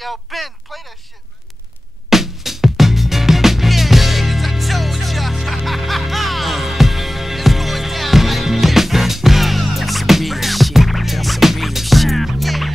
Yo, Ben, play that shit, man.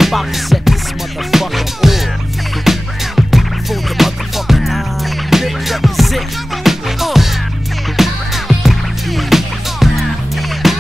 About to set this motherfucker off. Full the motherfucking nine. Big represent. Uh.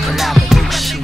Collaboration.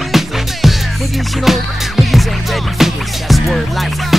Niggas, you know, niggas ain't ready for this. That's word life.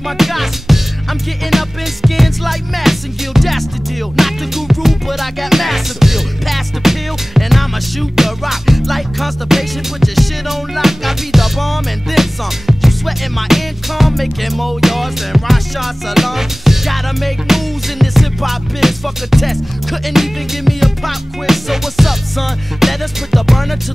My gospel. I'm getting up in skins like Massengill. That's the deal. Not the guru, but I got massive feel. Pass the pill, and I'ma shoot the rock. Like constipation, put your shit on lock. I be the bomb and then some. You sweating my income, making more yards than Rashaan Salaam. Gotta make moves in this hip hop biz. Fuck a test. Couldn't even give me a pop quiz. What's up, son? Let us put the burner to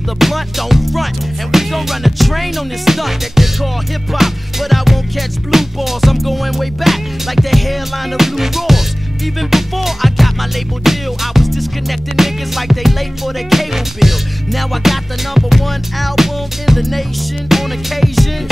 the blunt, don't front. And we gon' run a train on this stunt that they call hip hop. But I won't catch blue balls. I'm going way back, like the hairline of Lou Rawls. Even before I got my label deal, I was disconnecting niggas like they late for their cable bill. Now I got the number one album in the nation on occasion.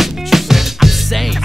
I'm saying.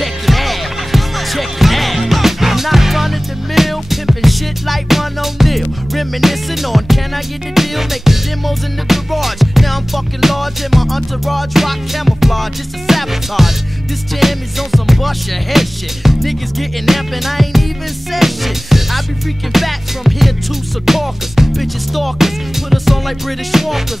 Check it out. Check it out. I'm running the mill, pimping shit like Ron O'Neal. Reminiscing on can I get the deal? Making demos in the garage. Now I'm fucking large and my entourage rock camouflage. It's a sabotage. This jam is on some bust your head shit. Niggas getting amp and I ain't even said shit. I be freaking facts from here to Secaucus. Bitches stalkers. Put us on like British walkers.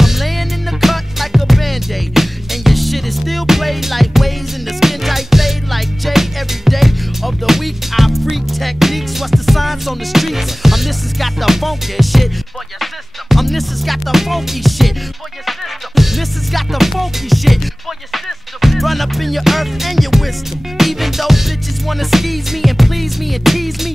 I'm laying in the cut like a band-aid. And your shit is still played like waves in the skin tight fade like Jay every day of the week. I freak techniques. What's the signs on the streets? I'm this has got the funky shit for your system. I'm this has got the funky shit for your system. This has got the funky shit for your system. Run up in your earth and your wisdom. Even though bitches wanna squeeze me and please me and tease me,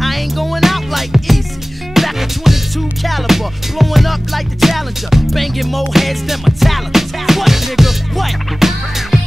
I ain't going out like easy. Back at 22 caliber, blowing up like the Challenger, banging more heads than Metallica. What, nigga? What?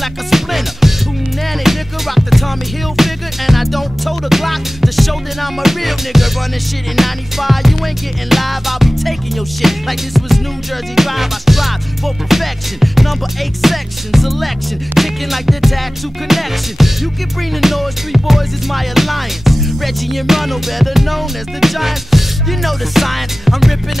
Like a splinter. Punani nigga, rock the Tommy Hilfiger, and I don't toe the Glock to show that I'm a real nigga. Running shit in 95, you ain't getting live, I'll be taking your shit like this was New Jersey Drive. I strive for perfection, number eight section, selection, kicking like the tattoo connection. You can bring the noise, three boys is my alliance. Reggie and Runnel, better known as the Giants. You know the science, I'm ripping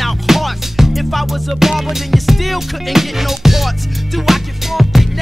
out hearts. If I was a barber, then you still couldn't get no parts. Do I get downright?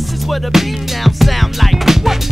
This is what a beat down sound like. What.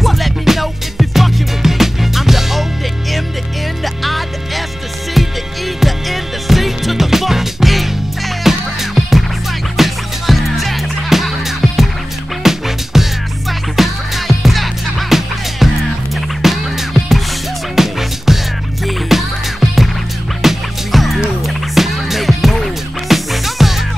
What? So let me know if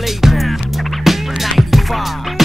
flavor. 95,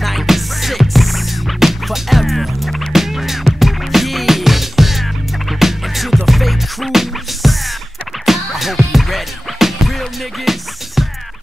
96, forever. Yeah. And to the fake crews, I hope you're ready. Real niggas.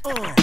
Uh.